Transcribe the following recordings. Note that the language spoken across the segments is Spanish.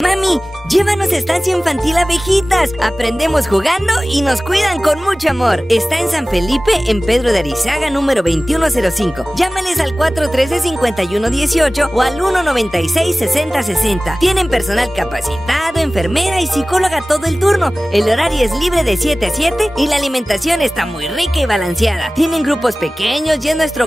Mami, llévanos a Estancia Infantil Abejitas. Aprendemos jugando y nos cuidan con mucho amor. Está en San Felipe, en Pedro de Arizaga, número 2105. Llámales al 413-5118 o al 196-6060. Tienen personal capacitado, enfermera y psicóloga todo el turno. El horario es libre de 7 a 7 y la alimentación está muy rica y balanceada. Tienen grupos pequeños y es nuestro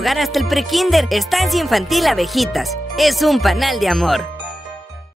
hogar hasta el prekinder. Estancia Infantil Abejitas. Es un panal de amor.